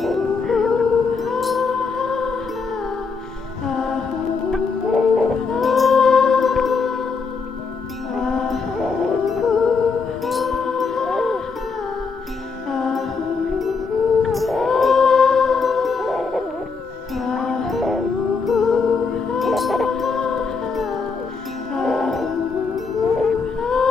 Apple.